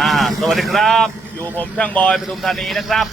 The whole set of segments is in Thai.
อ่าสวัสดีครับ อยู่ผมช่างบอยปทุมธานีนะครับ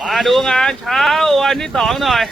มาดูงานเช้าวันที่สองหน่อย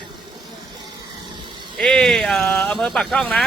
เออเอ่อำเภอปากช่องนะ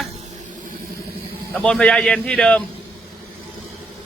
ตำบลพญาเย็นที่เดิม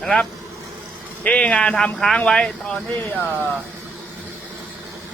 นะครับ ที่งานทำค้างไว้ตอนที่เอ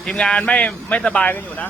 ทีมงานไม่ไม่สบายกันอยู่นะ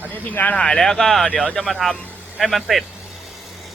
อันนี้ทีมงานหายแล้วก็เดี๋ยวจะมาทำให้มันเสร็จ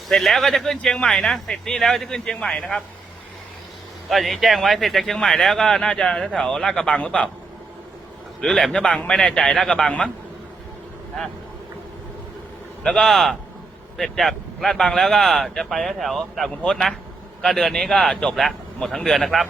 เสร็จแล้วก็จะขึ้นเชียงใหม่นะ เสร็จนี่แล้วจะขึ้นเชียงใหม่นะครับ ก็อย่างนี้แจ้งไว้เสร็จจากเชียงใหม่แล้วก็น่าจะแถวลาดกระบังหรือเปล่า หรือแหลมฉบังไม่แน่ใจลาดกระบังมั้งนะแล้วก็เสร็จจากลาดบังแล้วก็จะไปแถวด่านขุนทดนะก็เดือนนี้ก็จบแล้วหมดทั้งเดือนนะครับ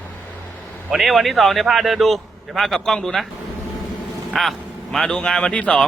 วันนี้วันที่สองเดี๋ยวพาเดินดูเดี๋ยวพากลับกล้องดูนะอะมาดูงานวันที่สอง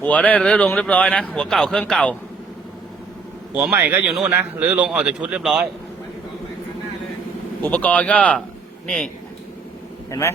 หัวได้รื้อลงเรียบร้อยนะหัวเก่าเครื่องเก่า หัวใหม่ก็อยู่นู่นนะรื้อลงออกจากชุดเรียบร้อย อุปกรณ์ก็นี่ เห็นไหม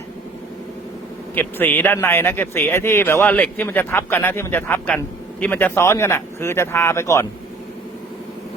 เก็บสีด้านในนะเก็บสีไอ้ที่แบบว่าเหล็กที่มันจะทับกันนะที่มันจะทับกัน ที่มันจะซ้อนกันอะ คือจะทาไปก่อน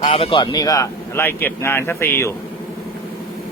ทาไปก่อนนี่ก็ไล่เก็บงานคัสซีอยู่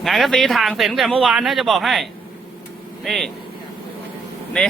งานคัสซีทางเสร็จตั้งแต่เมื่อวานนะจะบอกให้ นี่นี่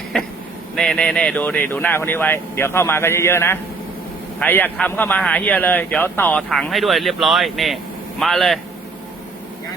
เน่เน่เน่ดูดิดูหน้าคนนี้ไว้ เดี๋ยวเข้ามากันเยอะๆนะ ใครอยากทำเข้ามาหาเฮียเลย เดี๋ยวต่อถังให้ด้วยเรียบร้อย นี่ มาเลย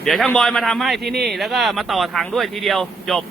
เดี๋ยวช่างบอยมาทำให้ที่นี่ แล้วก็มาต่อถังด้วยทีเดียว จบ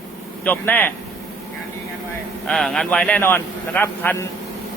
จบแน่ งานดีงานไวอ่างานไวแน่นอนนะครับพัน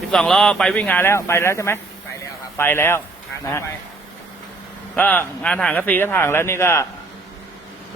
สิบสองล้อไปวิ่งงานแล้วไปแล้วใช่ไหมไปแล้วครับไปแล้วงานนะต่อฮะไปก็งานถังก็ซีก็ถังแล้วนี่ก็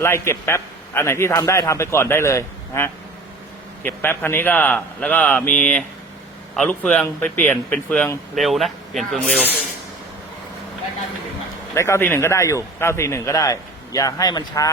ไล่เก็บแป๊บ อันไหนที่ทำได้ทำไปก่อนได้เลยนะฮะเก็บแป๊บคันนี้ก็ แล้วก็มีเอาลูกเฟืองไปเปลี่ยนเป็นเฟืองเร็วนะเปลี่ยนเฟืองเร็วรายการที่หนึ่งอะได้เก้าสี่หนึ่งก็ได้อยู่เก้าสี่หนึ่งก็ได้ อย่าให้มันช้า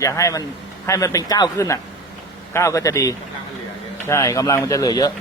อย่าให้มันให้มันเป็นเก้าขึ้นอะเก้าก็จะดี ใช่กำลังมันจะเหลือเยอะ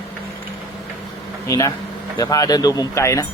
นี่นะ เดี๋ยวพาเดินดูมุมไกลนะ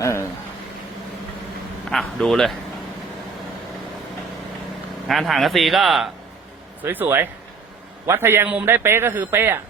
เอออะดูเลย งานถังกระสีก็ สวยๆ วัดทะแยงมุมได้เป๊ะก็คือเป๊ะอะ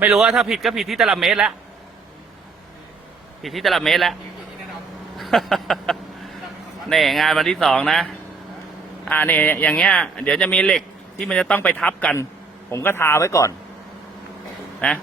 ไม่รู้ว่าถ้าผิดก็ผิดที่ตลับเมตรแล้ว ผิดที่ตลับเมตรแล้ว น่นอนนี่งานวันที่สองนะ อ่านี่อย่างเงี้ย เดี๋ยวจะมีเหล็กที่มันจะต้องไปทับกัน ผมก็ทาไว้ก่อน นะ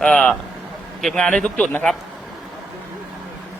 เอ่อเก็บงานได้ทุกจุดนะครับ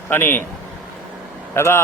ก็นี่ แล้วก็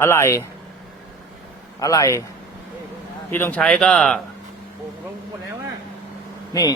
อะไร อะไรที่ต้องใช้ก็โอ้โหลงหมดแล้วนะนี่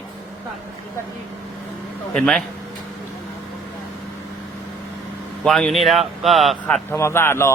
ตัดตัดที่ เห็นไหม วางอยู่นี่แล้วก็ขัดทำความสะอาดรอ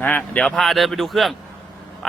นะฮะเดี๋ยวพาเดินไปดูเครื่อง ไป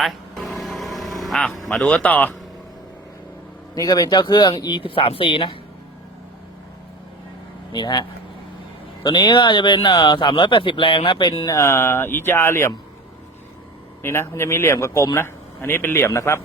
อ้าวมาดูกันต่อ นี่ก็เป็นเจ้าเครื่อง e 1 3 c นะ นี่นะฮะ ตัวนี้ก็จะเป็นเอ่อ380แปดสิบแรงนะ เป็นเอ่อ e j r เหลี่ยม นี่นะ มันจะมีเหลี่ยมกับกลมนะ อันนี้เป็นเหลี่ยมนะครับ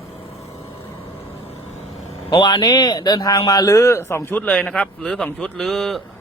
มื่อวานนี้เดินทางมาลื้อสองชุดเลยนะครับลื้อสองชุดลื้อ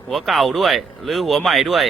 หัวเก่าด้วยลื้อหัวใหม่ด้วย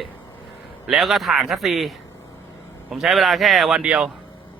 แล้วก็ถ่างคัสซีผมใช้เวลาแค่วันเดียว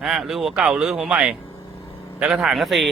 นะฮะลื้อหัวเก่าลื้อหัวใหม่ แล้วก็ถ่างคัสซี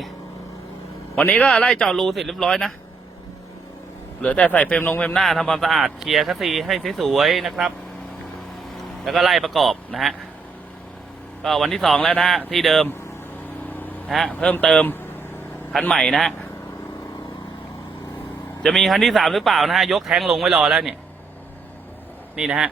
วันนี้ก็ไล่เจาะรูเสร็จเรียบร้อยนะเหลือแต่ใส่เฟรมลงเฟรมหน้าทำความสะอาดเคลียร์คัสซีให้สวยๆนะครับ แล้วก็ไล่ประกอบนะฮะก็วันที่สองแล้วนะฮะที่เดิมนะฮะเพิ่มเติมคันใหม่นะฮะ จะมีคันที่สามหรือเปล่านะฮะยกแท้งลงไว้รอแล้วเนี่ย นี่นะฮะ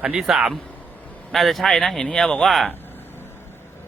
คันที่สามน่าจะใช่นะ เห็นเฮียบอกว่า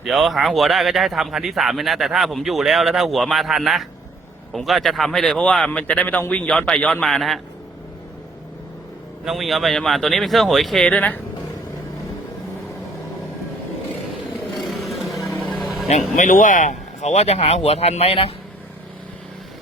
เดี๋ยวหาหัวได้ก็จะให้ทำคันที่สามเลยนะแต่ถ้าผมอยู่แล้วแล้วถ้าหัวมาทันนะผมก็จะทำให้เลยเพราะว่ามันจะได้ไม่ต้องวิ่งย้อนไปย้อนมานะฮะต้องวิ่งย้อนไปย้อนมา ตัวนี้เป็นเครื่องหัวเคด้วยนะยังไม่รู้ว่า เขาว่าจะหาหัวทันไหมนะ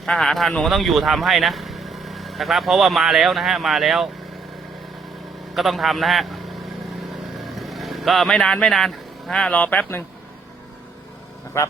ถ้าหาทันผมก็ต้องอยู่ทำให้นะนะครับ เพราะว่ามาแล้วนะฮะมาแล้ว ก็ต้องทำนะฮะก็ไม่นานไม่นานนะฮะรอแป๊บหนึ่งนะครับ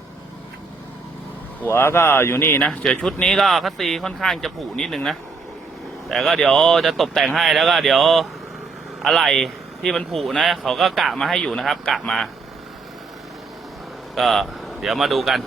หัวก็อยู่นี่นะเจอชุดนี้ก็คัสซีค่อนข้างจะผุนิดนึงนะแต่ก็เดี๋ยวจะตกแต่งให้แล้วก็เดี๋ยวอะไรที่มันผุนะ เขาก็กะมาให้อยู่นะครับ กะมา ก็เดี๋ยวมาดูกัน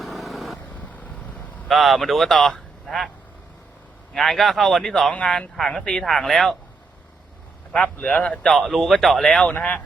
ก็มาดูกันต่อ นะฮะงานก็เข้าวันที่สองงานถ่างก็ตีถ่างแล้วครับ เหลือเจาะรูก็เจาะแล้วนะฮะ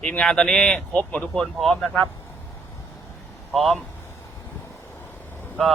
ทีมงานตอนนี้ครบหมดทุกคนพร้อมนะครับ พร้อม ก็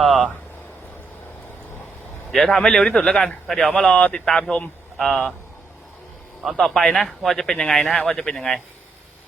เดี๋ยวทำให้เร็วที่สุดแล้วกันก็เดี๋ยวมารอติดตามชม เอ่อตอนต่อไปนะ ว่าจะเป็นยังไงนะฮะว่าจะเป็นยังไง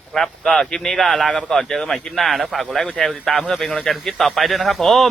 นะครับ ก็คลิปนี้ก็ลากันไปก่อนเจอกันใหม่คลิปหน้าแล้วฝากกดไลค์กดแชร์กดติดตามเพื่อเป็นกำลังใจในคลิปต่อไปด้วยนะครับผม